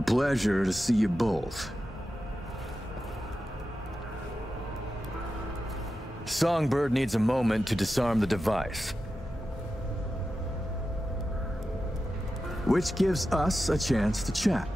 pleasure to see you both. Songbird needs a moment to disarm the device. Which gives us a chance to chat.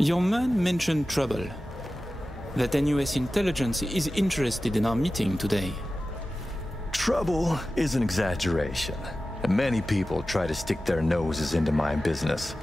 Your man mentioned trouble. That NUS intelligence is interested in our meeting today. Trouble is an exaggeration. Many people try to stick their noses into my business.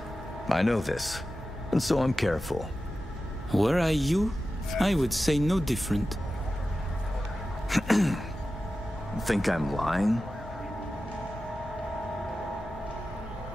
I know this, and so I'm careful. Were I you, I would say no different. Think I'm lying?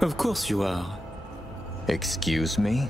Of course you are. Excuse me?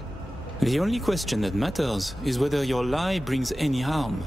The only question that matters is whether your lie brings any harm.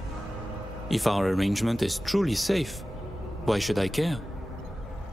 If our arrangement is truly safe, why should I care?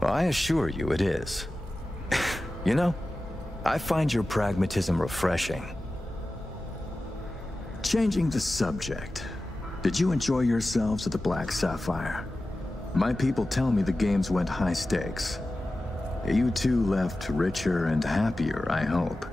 I assure you it is. you know, I find your pragmatism refreshing. Changing the subject. Did you enjoy yourselves at the Black Sapphire? My people tell me the games went high stakes. You two left richer and happier, I hope.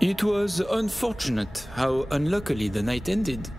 It was unfortunate how unluckily the night ended.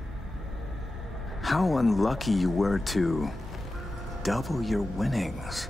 How unlucky you were to double your winnings.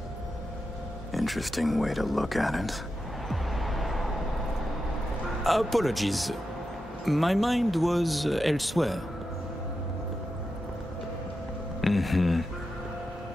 Interesting way to look at it. Apologies. My mind was elsewhere. Mm-hmm.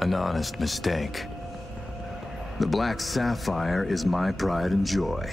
An honest mistake. The Black Sapphire is my pride and joy.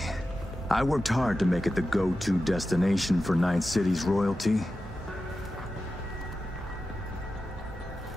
I worked hard to make it the go-to destination for Night City's royalty.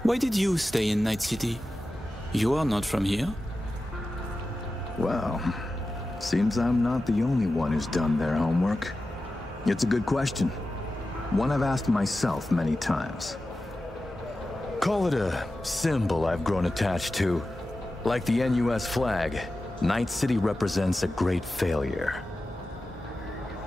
Why did you stay in Night City? You are not from here. Well, seems I'm not the only one who's done their homework. It's a good question. One I've asked myself many times. Call it a symbol I've grown attached to. Like the NUS flag, Night City represents a great failure.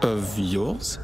Of yours?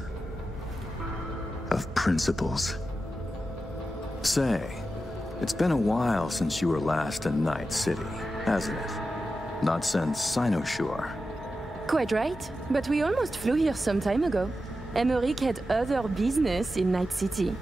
Of principles. Say, it's been a while since you were last in Night City, hasn't it? Not since Cynosure. Quite right, but we almost flew here some time ago. Emmerich had other business in Night City.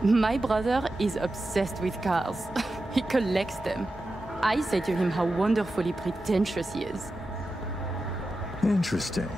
My brother is obsessed with cars. he collects them. I say to him how wonderfully pretentious he is. Interesting.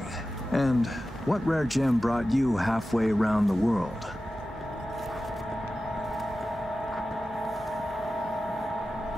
And what rare gem brought you halfway around the world?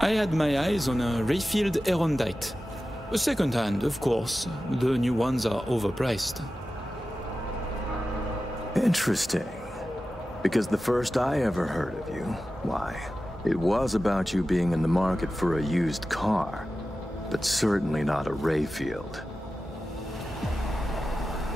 I had my eyes on a Rayfield Aerondight. A second hand, of course. The new ones are overpriced. Interesting. Because the first I ever heard of you, why, it was about you being in the market for a used car. But certainly not a Rayfield.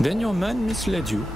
Then your man misled you.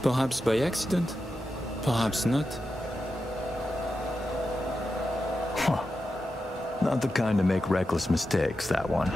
Perhaps by accident, perhaps not. Huh. Not the kind to make reckless mistakes, that one.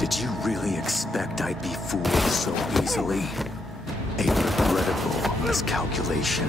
Did you really expect I'd be fooled so easily? A regrettable miscalculation.